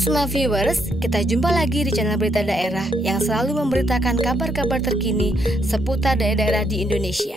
semua viewers, kita jumpa lagi di channel Berita Daerah yang selalu memberitakan kabar-kabar terkini seputar daerah-daerah di Indonesia.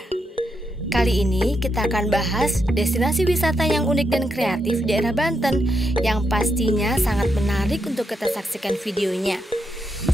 Kali ini kita akan bahas destinasi wisata yang unik dan kreatif di daerah Banten yang pastinya sangat menarik untuk kita saksikan videonya.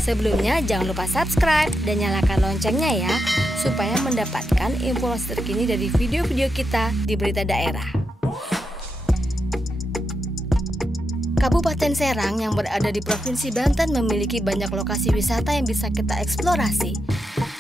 Sebelumnya jangan lupa subscribe dan nyalakan loncengnya ya supaya mendapatkan informasi terkini dari video-video kita di Berita Daerah. Kabupaten Serang yang berada di Provinsi Banten memiliki banyak lokasi wisata yang bisa kita eksplorasi.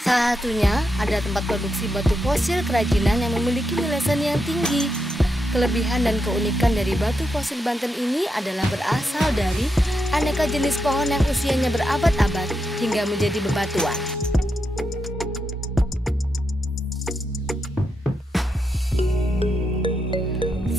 Salah satunya ada tempat produksi batu fosil kerajinan yang memiliki nilai seni yang tinggi. Kelebihan dan keunikan dari batu fosil Banten ini adalah berasal dari aneka jenis pohon yang usianya berabad-abad hingga menjadi bebatuan.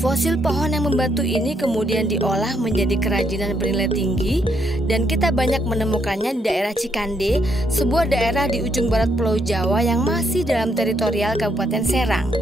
Fosil pohon yang membatu ini kemudian diolah menjadi kerajinan bernilai tinggi dan kita banyak menemukannya di daerah Cikande, sebuah daerah di ujung barat Pulau Jawa yang masih dalam teritorial Kabupaten Serang.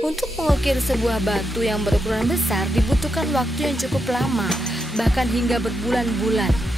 Untuk mengukir sebuah batu yang berukuran besar dibutuhkan waktu yang cukup lama, bahkan hingga berbulan-bulan.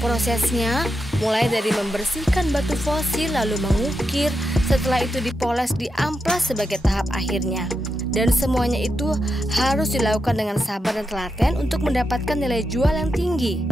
Prosesnya mulai dari membersihkan batu fosil lalu mengukir, setelah itu dipoles di amplas sebagai tahap akhirnya. Dan semuanya itu harus dilakukan dengan sabar dan telaten untuk mendapatkan nilai jual yang tinggi.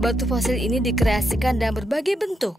Batu fosil ini dikreasikan dalam berbagai bentuk,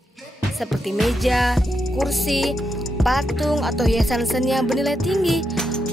seperti meja, kursi, patung, atau hiasan seni yang bernilai tinggi.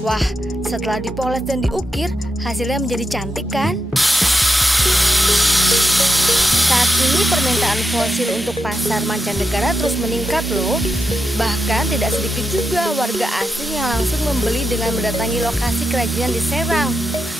Wah, setelah dipoles dan diukir, hasilnya menjadi cantik kan? Ini permintaan fosil untuk pasar mancanegara terus meningkat loh. Bahkan tidak sedikit juga warga asing yang langsung membeli dengan mendatangi lokasi kerajinan di Serang.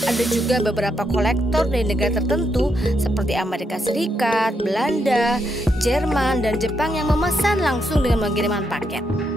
Ada juga beberapa kolektor dari negara tertentu seperti Amerika Serikat, Belanda, Jerman, dan Jepang yang memesan langsung dengan pengiriman paket.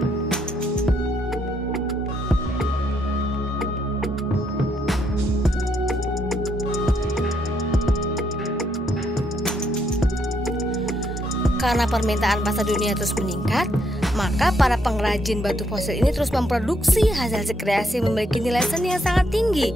Karena permintaan pasar dunia terus meningkat, maka para pengrajin batu fosil ini terus memproduksi hasil kreasi memiliki nilai seni yang sangat tinggi.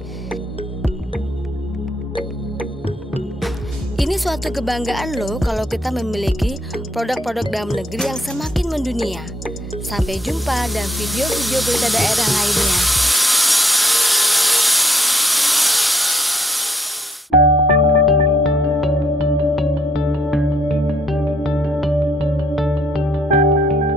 Ini suatu kebanggaan loh kalau kita memiliki produk-produk dalam negeri yang semakin mendunia. Sampai jumpa dan video-video berita daerah lainnya.